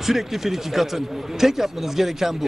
Sürekli frikik atın. Tek yapmanız gereken bu.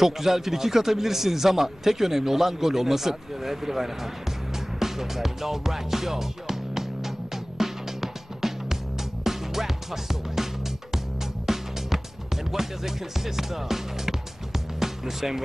Çok güzel frikik atabilirsiniz ama tek önemli olan gol olması.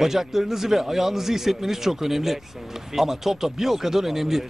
Bacaklarınızı ve ayağınızı hissetmeniz çok önemli. Ama top da bir o kadar önemli.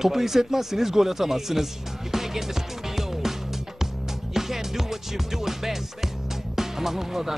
Topu hissetmezseniz gol atamazsınız.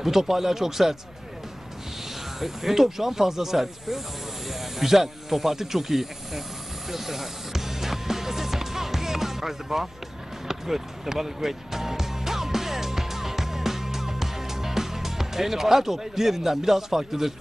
Bu top hala çok sert. Bu top şu an fazla sert. Güzel. Top artık çok iyi. How is the ball? Good. The ball is great. Her top diğerinden biraz farklıdır.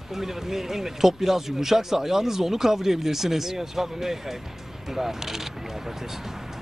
Top biraz yumuşaksa ayağınızla onu kavrayabilirsiniz.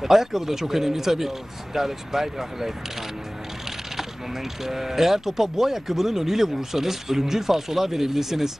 Ayakkabı da çok önemli tabii. Eğer topa bu ayakkabının önüyle vurursanız ölümcül falsolar verebilirsiniz.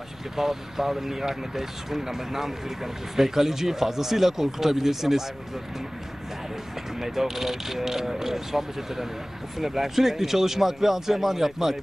Ve kaleciyi fazlasıyla korkutabilirsiniz. Sürekli çalışmak ve antrenman yapmak.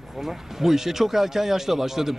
Bu işe çok erken yaşta başladım.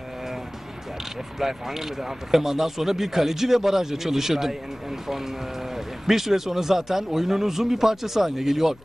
Antrenmandan sonra bir kaleci ve barajla çalışırdım. Bir süre sonra zaten oyunun uzun bir parçası haline geliyor.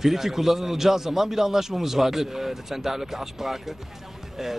Friki kullanılacağı zaman bir anlaşmamız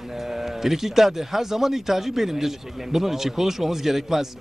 eh, Frikiklerde her zaman ilk tercih benimdir. Bunun için konuşmamız gerekmez.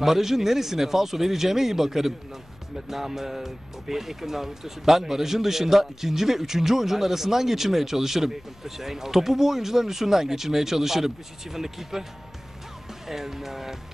Barajın neresine falso vereceğime iyi bakarım. Ben barajın dışında ikinci ve üçüncü oyuncunun arasından geçirmeye çalışırım. Topu bu oyuncuların üstünden geçirmeye çalışırım.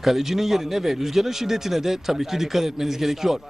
Kalecinin yerine ve rüzgarın şiddetine de tabii ki dikkat etmeniz gerekiyor.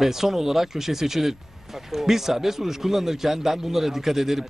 Ve son olarak köşe seçilir. Bir serbest vuruş kullanırken ben bunlara dikkat ederim.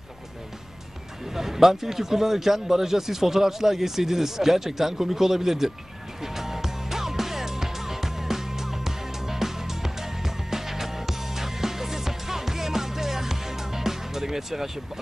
Ben friki kullanırken baraja siz fotoğrafçılar geçseydiniz gerçekten komik olabilirdi.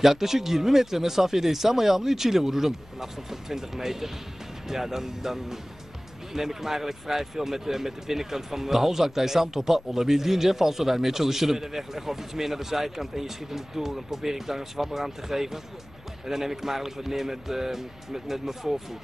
Yaklaşık 20 metre mesafedeysem ayağımın içiyle vururum. Op een afstand van 20 meter, ja, dan, dan neem ik hem eigenlijk vrij veel met de, met de binnenkant van Daha uzaktaysam topa olabildiğince falso vermeye çalışırım. verder weg leggen of iets meer naar de zijkant en je schiet in het doel, dan probeer ik daar een zwabber aan te geven. En dan neem ik hem eigenlijk wat meer met, eh, met, met mijn voorvoet.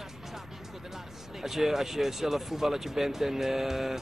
Als je, als je zelf voetballertje bent en eh,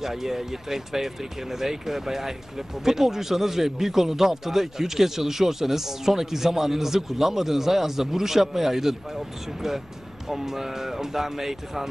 ja, je, je traint twee of drie keer in de week eh, bij je eigen club, Futbolcuysanız ve bir konuda haftada 2-3 kez çalışıyorsanız sonraki zamanınızı kullanmadığınız ayağınızda vuruş yapmaya ayırın. bij op te zoeken om, eh, om daarmee te gaan,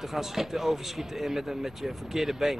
te gaan schieten, overschieten en met, een- met je verkeerde been.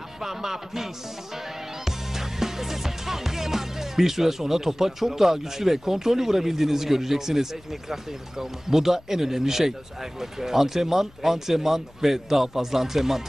Bir süre sonra topa çok daha güçlü ve kontrollü vurabildiğinizi göreceksiniz. İn. Bu da en önemli şey. Dat is eigenlijk eh, Antrenman, antrenman ve daha fazla antrenman.